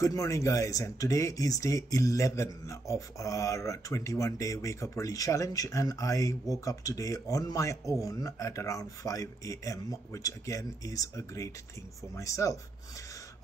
Good morning, guys, and today is day 11 of our 21 day wake up early challenge. And I woke up today on my own at around 5 a.m., which again is a great thing for myself.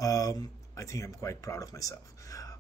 Um, I think I'm quite proud of myself.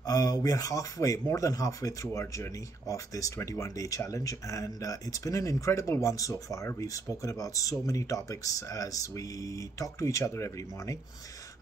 Uh, we are halfway, more than halfway through our journey of this 21 day challenge, and uh, it's been an incredible one so far. We've spoken about so many topics as we talk to each other every morning.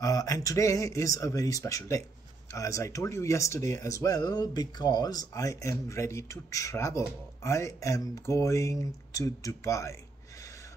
Uh, and today is a very special day as I told you yesterday as well, because I am ready to travel. I am going to Dubai.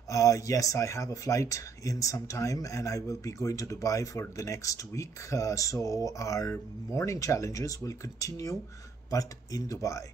Uh, yes, I have a flight in some time and I will be going to Dubai for the next week. Uh, so our morning challenges will continue, but in Dubai.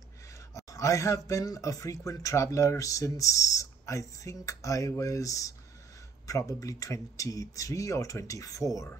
Uh, I have been a frequent traveler since I think I was probably 23 or 24.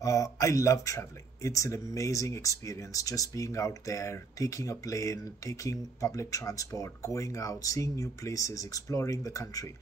Uh, I love traveling. It's an amazing experience just being out there, taking a plane, taking public transport, going out, seeing new places, exploring the country.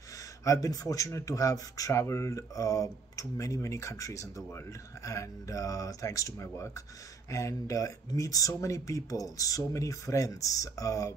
I've been fortunate to have traveled uh, to many, many countries in the world, and uh, thanks to my work, and uh, meet so many people, so many friends uh,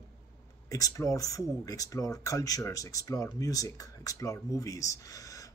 explore food, explore cultures, explore music, explore movies.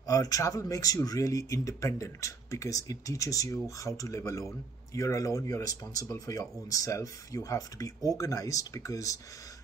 Uh, travel makes you really independent because it teaches you how to live alone. You're alone, you're responsible for your own self. You have to be organized because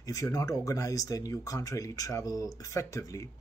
if you're not organized, then you can't really travel effectively.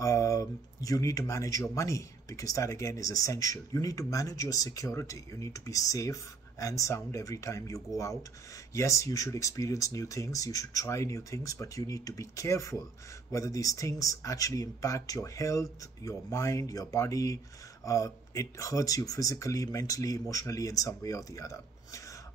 Um, you need to manage your money because that again is essential. You need to manage your security. You need to be safe and sound every time you go out. Yes, you should experience new things, you should try new things, but you need to be careful whether these things actually impact your health, your mind, your body. Uh, it hurts you physically, mentally, emotionally, in some way or the other.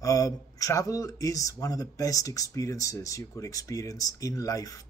Um, travel is one of the best experiences you could experience in life.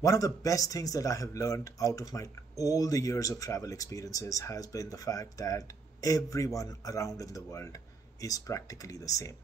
One of the best things that I have learned out of my all the years of travel experiences has been the fact that everyone around in the world is practically the same.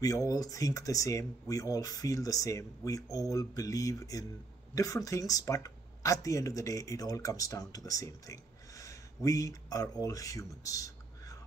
We all think the same, we all feel the same, we all believe in different things, but at the end of the day, it all comes down to the same thing. We are all humans.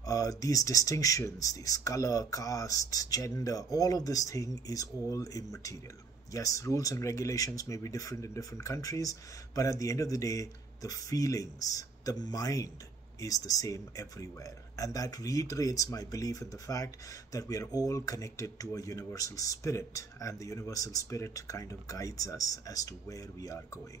Uh, these distinctions, these color, caste, gender, all of this thing is all immaterial. Yes, rules and regulations may be different in different countries, but at the end of the day, the feelings, the mind is the same everywhere. And that reiterates my belief in the fact that we are all connected to a universal spirit, and the universal spirit kind of guides us as to where we are going.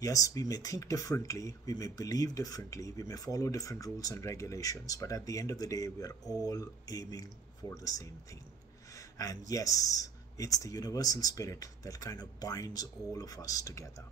Yes, we may think differently, we may believe differently, we may follow different rules and regulations, but at the end of the day, we are all aiming for the same thing. And yes, it's the universal spirit that kind of binds all of us together.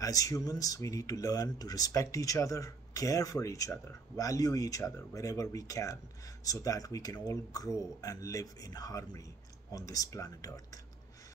As humans, we need to learn to respect each other, care for each other, value each other wherever we can, so that we can all grow and live in harmony on this planet Earth.